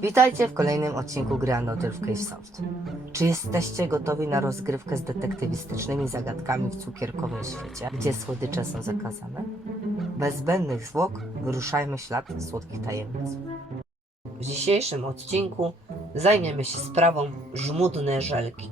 Witajcie w kolejnym odcinku gry Another w Cave Soft. Czy jesteście gotowi na rozgrywkę z detektywistycznymi zagadkami w cukierkowym świecie, gdzie słodycze są zakazane? Bez zbędnych zwłok wyruszajmy ślad słodkich tajemnic. W dzisiejszym odcinku zajmiemy się sprawą żmudne żelki.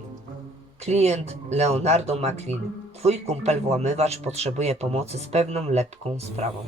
Klient Leonardo McLean. Twój kumpel włamywacz potrzebuje pomocy z pewną lepką sprawą.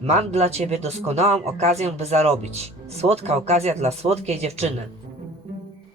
Mam dla ciebie doskonałą okazję, by zarobić. Słodka okazja dla słodkiej dziewczyny.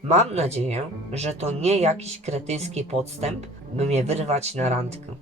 Mam nadzieję, że to nie jakiś kretyński podstęp, by mnie wyrwać na randkę.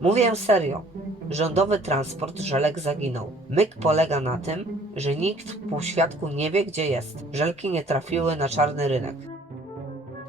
Mówię serio. Rządowy transport żelek zaginął. Myk polega na tym, że nikt w półświadku nie wie, gdzie jest. Żelki nie trafiły na czarny rynek.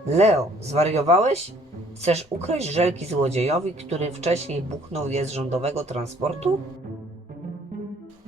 Leo, zwariowałeś? Chcesz ukraść żelki złodziejowi, który wcześniej buchnął je z rządowego transportu?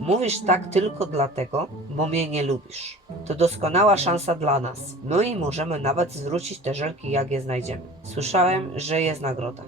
Mówisz tak tylko dlatego, bo mnie nie lubisz. To doskonała szansa dla nas. No i możemy nawet zwrócić te żelki, jak je znajdziemy. Słyszałem, że jest nagroda.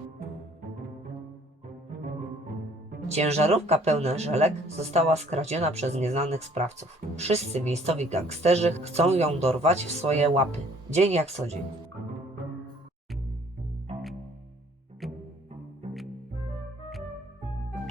Ciężarówka pełna żelek została skradziona przez nieznanych sprawców. Wszyscy miejscowi gangsterzy chcą ją dorwać w swoje łapy. Dzień jak co dzień.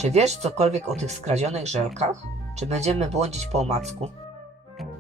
Czy wiesz cokolwiek o tych skradzionych żelkach? Czy będziemy błądzić po omacku?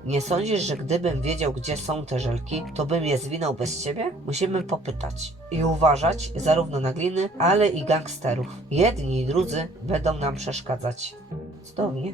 Nie sądzisz, że gdybym wiedział, gdzie są te żelki, to bym je zwinął bez ciebie? Musimy popytać i uważać zarówno na gliny, ale i gangsterów. Jedni i drudzy będą nam przeszkadzać. Cudownie.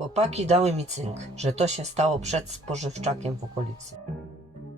Chłopaki dały mi cynk, że to się stało przed spożywczakiem w okolicy.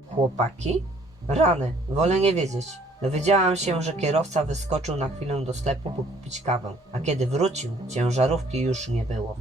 Chłopaki? Rany, wolę nie wiedzieć. Dowiedziałam się, że kierowca wyskoczył na chwilę do sklepu, by kupić kawę, a kiedy wrócił, ciężarówki już nie było.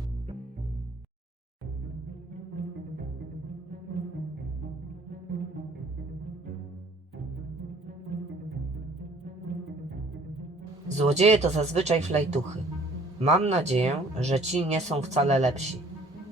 Złodzieje to zazwyczaj flejtuchy. Mam nadzieję, że ci nie są wcale lepsi.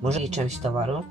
Może i część towaru?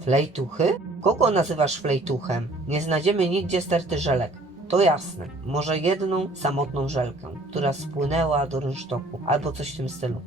Flejtuchy? Kogo nazywasz flejtuchem? Nie znajdziemy nigdzie sterty żelek. To jasne. Może jedną samotną żelkę, która spłynęła do rynsztoku, albo coś w tym stylu.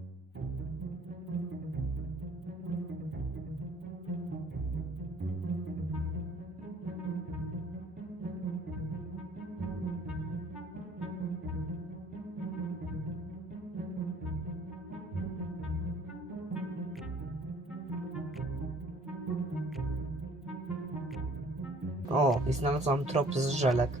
O, i znalazłam trop z żelek.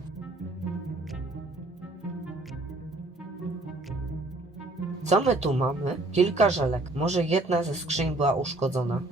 Co my tu mamy? Kilka żelek. Może jedna ze skrzyń była uszkodzona.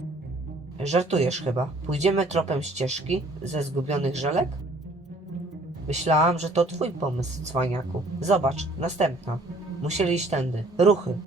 Żartujesz chyba. Pójdziemy tropem ścieżki ze zgubionych żelek? Myślałam, że to twój pomysł, cwaniaku. Zobacz, następna. Musieli iść tędy. Ruchy.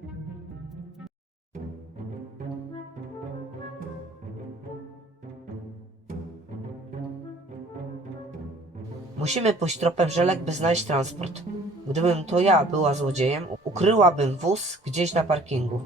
Musimy pójść tropem żelek, by znaleźć transport. Gdybym to ja była złodziejem, ukryłabym wóz gdzieś na parkingu.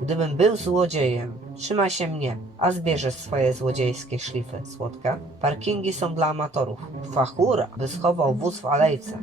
Gdybym był złodziejem, trzymaj się mnie, a zbierzesz swoje złodziejskie szlify, słodka. Parkingi są dla amatorów. Fachura, by schował wóz w alejce.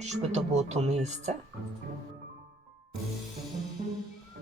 Czyżby to było to miejsce?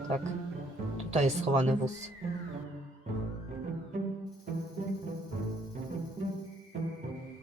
Tak. Tutaj jest schowany wóz.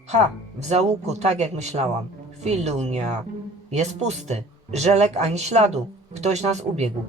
Ha! W załuku, tak jak myślałam. Chwilunia. Jest pusty. Żelek ani śladu. Ktoś nas ubiegł.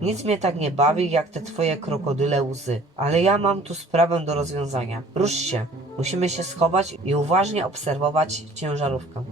Nic mnie tak nie bawi, jak te twoje krokodyle łzy. Ale ja mam tu sprawę do rozwiązania. Rusz się. Musimy się schować i uważnie obserwować ciężarówkę.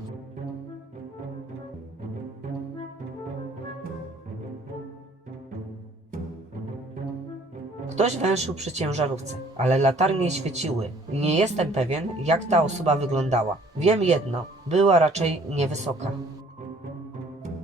Ktoś węszył przy ciężarówce, ale latarnie świeciły nie jestem pewien, jak ta osoba wyglądała. Wiem jedno, była raczej niewysoka.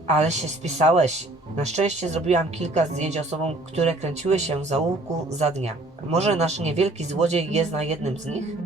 Ale się spisałeś. Na szczęście zrobiłam kilka zdjęć osobom, które kręciły się w zaułku za dnia. Może nasz niewielki złodziej jest na jednym z nich?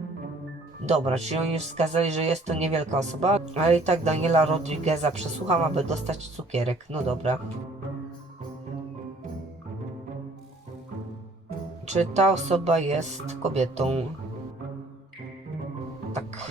Dobra, czyli oni już wskazali, że jest to niewielka osoba, ale i tak Daniela Rodrigueza przesłucham, aby dostać cukierek. No dobra. Czy ta osoba jest kobietą? Tak.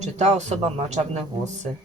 Czy ta osoba ma czarne włosy?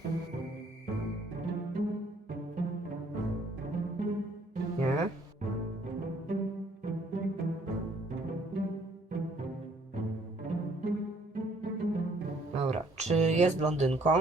Czy jest blondynką?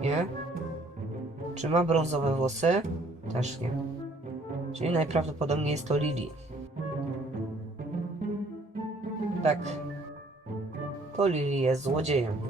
Nie. Czy ma brązowe włosy? Też nie. Czyli najprawdopodobniej jest to Lili. Tak. To Lili jest złodziejem.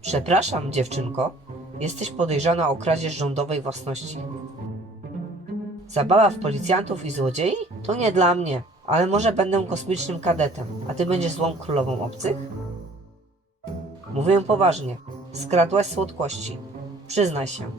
Przepraszam, dziewczynko. Jesteś podejrzana o kradzież rządowej własności. Zabawa w policjantów i złodziei? To nie dla mnie, ale może będę kosmicznym kadetem, a ty będziesz złą królową obcych? Mówię poważnie. Skradłaś słodkości. Przyznaj się.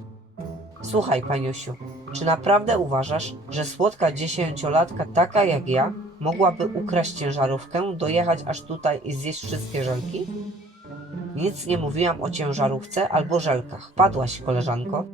Słuchaj, paniusiu, czy naprawdę uważasz, że słodka dziesięciolatka taka jak ja mogłaby ukraść ciężarówkę, dojechać aż tutaj i zjeść wszystkie żelki? Nic nie mówiłam o ciężarówce albo żelkach. Padłaś, koleżanko.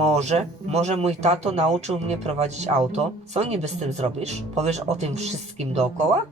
Może, może mój tato nauczył mnie prowadzić auto. Co niby z tym zrobisz? Powiesz o tym wszystkim dookoła?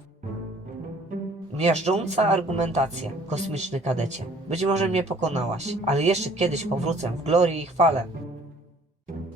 Miażdżąca argumentacja, kosmiczny kadecie. Być może mnie pokonałaś, ale jeszcze kiedyś powrócę w glorii i chwale.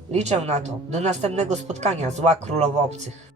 Liczę na to. Do następnego spotkania, zła królowo obcych.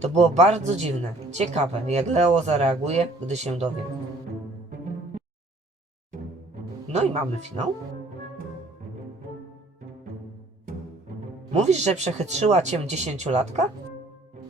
To było bardzo dziwne. Ciekawe, jak Leo zareaguje, gdy się dowie. No i mamy finał. Mówisz, że przechytrzyła cię dziesięciolatka?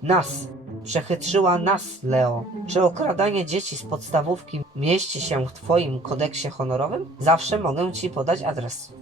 Nas. Przechytrzyła nas, Leo. Czy okradanie dzieci z podstawówki mieści się w twoim kodeksie honorowym? Zawsze mogę ci podać adres.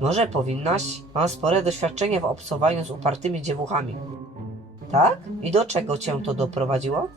Może powinnaś? Mam spore doświadczenie w obcowaniu z upartymi dziewuchami. Tak? I do czego cię to doprowadziło?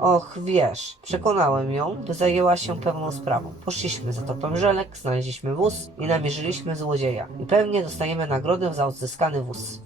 Och, wiesz, przekonałem ją, by zajęła się pewną sprawą. Poszliśmy za topem żelek, znaleźliśmy wóz i namierzyliśmy złodzieja. I pewnie dostaniemy nagrodę za odzyskany wóz.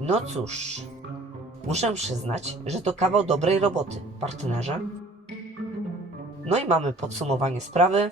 No cóż, muszę przyznać, że to kawał dobrej roboty, partnerze. No i mamy podsumowanie sprawy.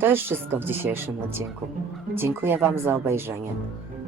To już wszystko w dzisiejszym odcinku. Dziękuję Wam za obejrzenie.